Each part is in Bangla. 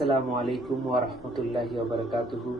আসসালামু আলাইকুম ওরহমতুল্লাহি ওবরাকাতুহু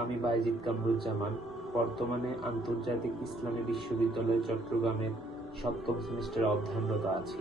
আমি বাইজিদ কামরুজ্জামান, বর্তমানে আন্তর্জাতিক ইসলামী বিশ্ববিদ্যালয় চট্টগ্রামের সপ্তম সেমিস্টারে অধ্যয়নরত আছি।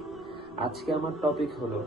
আজকে আমার টপিক হলো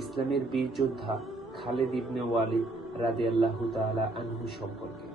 ইসলামের বীর যোদ্ধা খালেদ ইবনে ওয়ালিদ রাদি আল্লাহ তাআলা আনহু সম্পর্কে।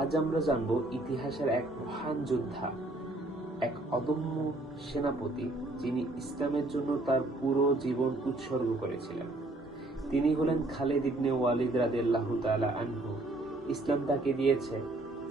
আজ আমরা জানব ইতিহাসের এক মহান যোদ্ধা, এক অদম্য সেনাপতি যিনি ইসলামের জন্য তার পুরো জীবন উৎসর্গ করেছিলেন। তিনি হলেন খালেদ ইবনে ওয়ালিদ রাদিয়াল্লাহু তাআলা আনহু। ইসলাম তাকে দিয়েছে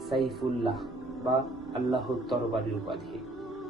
সাইফুল্লাহ বা আল্লাহর তরবারি উপাধি।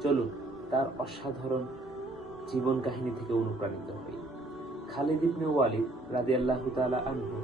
চলুন তার অসাধারণ জীবন কাহিনী থেকে অনুপ্রাণিত হই। খালেদ ইবনে ওয়ালিদ রাদিয়াল্লাহু তাআলা আনহু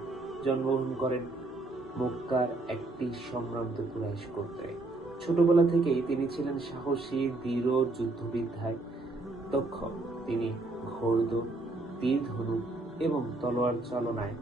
জন্মগ্রহণ করেন মক্কার একটি সম্ভ্রান্ত কুরাইশ গোত্রে। ছোটবেলা থেকেই তিনি ছিলেন সাহসী দৃঢ় যুদ্ধবিদ্যায় দক্ষ। তিনি ঘোড়দৌড় তীর ধনুক এবং তলোয়ার চালনায়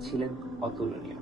ছিলেন অতুলনীয়।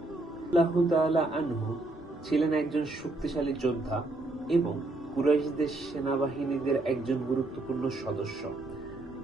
আনহু ছিলেন একজন শক্তিশালী যোদ্ধা এবং কুরাইশদের সেনাবাহিনীদের একজন গুরুত্বপূর্ণ সদস্য।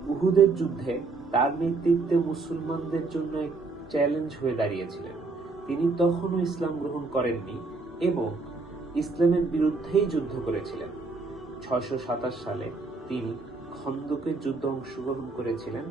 উহুদের যুদ্ধে তার নেতৃত্বে মুসলমানদের জন্য এক চ্যালেঞ্জ হয়ে দাঁড়িয়েছিলেন। তিনি তখনও ইসলাম গ্রহণ করেননি এবং ইসলামের বিরুদ্ধেই যুদ্ধ করেছিলেন। ছয়শো সাতাশ সালে তিনি খন্দকের যুদ্ধে অংশগ্রহণ করেছিলেন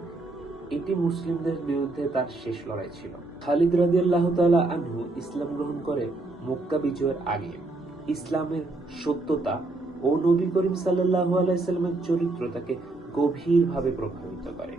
এটি মুসলিমদের বিরুদ্ধে তার শেষ লড়াই ছিল। খালিদ রাদিয়াল্লাহ তাআলা আনহু ইসলাম গ্রহণ করে মক্কা বিজয়ের আগে ইসলামের সত্যতা ও নবী করিম সাল্লাল্লাহু আলাইহি সাল্লামের চরিত্র তাকে গভীরভাবে প্রভাবিত করে।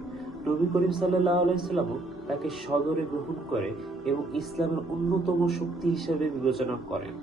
নবী করিম সাল্লাল্লাহু আলাইহি সাল্লামও তাকে সদরে গ্রহণ করে এবং ইসলামের অন্যতম শক্তি হিসেবে বিবেচনা করেন।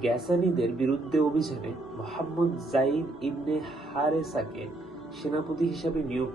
গ্যাসানিদের বিরুদ্ধে অভিযানে মোহাম্মদ জাইদ ইবনে হারেসাকে সেনাপতি হিসাবে নিয়োগ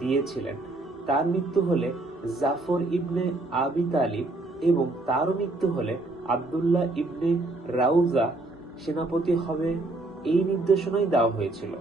দিয়েছিলেন। তার মৃত্যু হলে জাফর ইবনে আবি তালিব এবং তারও মৃত্যু হলে আব্দুল্লাহ ইবনে রাউজা সেনাপতি হবে এই নির্দেশনাই দেওয়া হয়েছিল।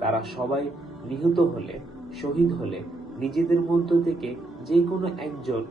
তারা সবাই নিহত হলে, শহীদ হলে নিজেদের মধ্য থেকে যে কোনো একজন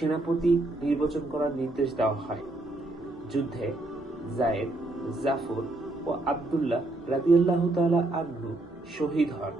সেনাপতি নির্বাচন করার নির্দেশ দেওয়া হয়। যুদ্ধে জায়েদ, জাফর ও আব্দুল্লাহ রাদিয়াল্লাহু তাআলা আনহু শহীদ হন।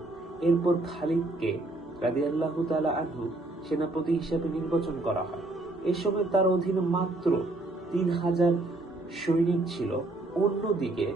এরপর খালিদকে রাদিয়াল্লাহু তাআলা আনহু সেনাপতি হিসেবে নির্বাচন করা হয়। এ সময় তার অধীনে মাত্র তিন হাজার সৈনিক ছিল। অন্যদিকে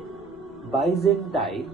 বাইজেন্টাইন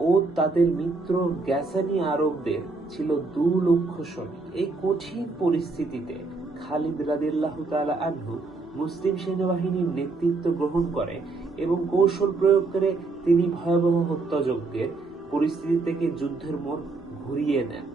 ও তাদের মিত্র গ্যাসানি আরবদের ছিল দু লক্ষ সৈনিক। এই কঠিন পরিস্থিতিতে খালিদ রাদিয়াল্লাহু তাআলা আনহু মুসলিম সেনাবাহিনীর নেতৃত্ব গ্রহণ করে এবং কৌশল প্রয়োগ করে তিনি ভয়াবহ হত্যাযজ্ঞের পরিস্থিতি থেকে যুদ্ধের মোড় ঘুরিয়ে নেন।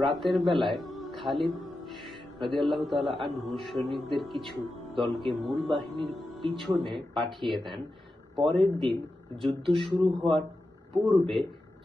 রাতের বেলায় খালিদ রাদিয়াল্লাহু তালা আনহু সৈনিকদের কিছু দলকে মূল বাহিনীর পিছনে পাঠিয়ে দেন। পরের দিন যুদ্ধ শুরু হওয়ার পূর্বে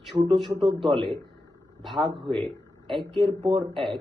ছোট ছোট দলে ভাগ হয়ে একের পর এক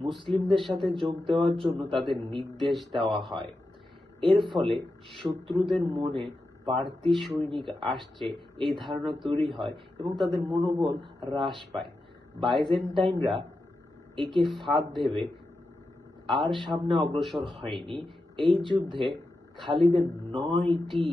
মুসলিমদের সাথে যোগ দেওয়ার জন্য তাদের নির্দেশ দেওয়া হয়। এর ফলে শত্রুদের মনে বাড়তি সৈনিক আসছে, এই ধারণা তৈরি হয় এবং তাদের মনোবল হ্রাস পায়। বাইজেন্টাইনরা একে ফাঁদ ভেবে আর সামনে অগ্রসর হয়নি। এই যুদ্ধে খালিদের নয়টি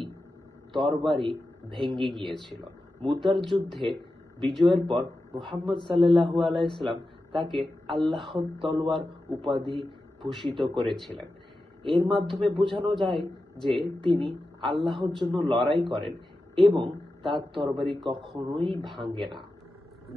তরবারি ভেঙে গিয়েছিল। মুতার যুদ্ধে বিজয়ের পর মুহাম্মদ সাল্লাল্লাহু আলাইসাল্লাম তাকে আল্লাহ তলোয়ার উপাধি ভূষিত করেছিলেন। এর মাধ্যমে বোঝানো যায় যে তিনি আল্লাহর জন্য লড়াই করেন এবং তার তরবারি কখনোই ভাঙে না।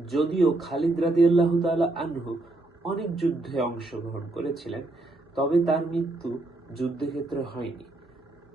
যদিও খালিদ রাদিয়াল্লাহু তাআলা আনহু অনেক যুদ্ধে অংশগ্রহণ করেছিলেন, তবে তার মৃত্যু যুদ্ধক্ষেত্রে হয়নি।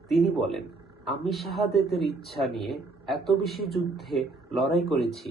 তিনি বলেন, আমি শাহাদাতের ইচ্ছা নিয়ে এত বেশি যুদ্ধে লড়াই করেছি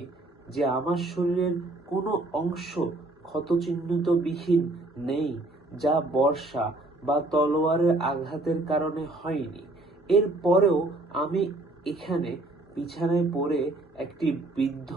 যে আমার শরীরের কোনো অংশ ক্ষতচিহ্নিত বিহীন নেই, যা বর্ষা বা তলোয়ারের আঘাতের কারণে হয়নি। এর পরেও আমি এখানে বিছানায় পড়ে একটি বৃদ্ধ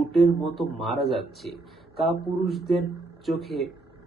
উটের মতো মারা যাচ্ছি। কা পুরুষদের চোখে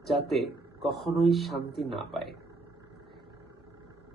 যাতে কখনোই শান্তি না পায়।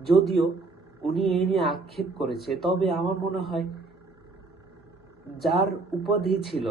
যদিও উনি এই নিয়ে আক্ষেপ করেছে, তবে আমার মনে হয় যার উপাধি ছিল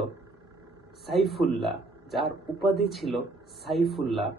সাইফুল্লাহ, যার উপাধি ছিল সাইফুল্লাহ,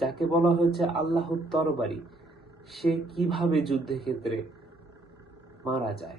যাকে বলা হয়েছে আল্লাহর তরবারি, সে কীভাবে যুদ্ধক্ষেত্রে মারা যায়।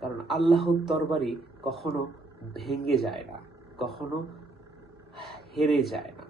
কারণ আল্লাহর তরবারি কখনো ভেঙে যায় না, কখনো হেরে যায় না।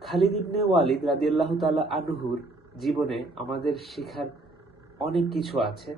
খালিদ ইবনে ওয়ালিদ রাদিয়াল্লাহ তাআলা আনহুর জীবনে আমাদের শেখার অনেক কিছু আছে।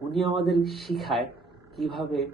উনি আমাদের শিখায় কীভাবে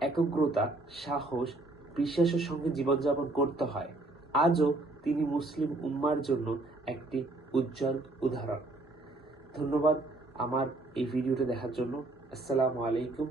একগ্রতা, সাহস বিশ্বাসের সঙ্গে জীবনযাপন করতে হয়। আজও তিনি মুসলিম উম্মার জন্য একটি উজ্জ্বল উদাহরণ। ধন্যবাদ। আমার এই ভিডিওটা দেখার জন্য আসসালামু আলাইকুম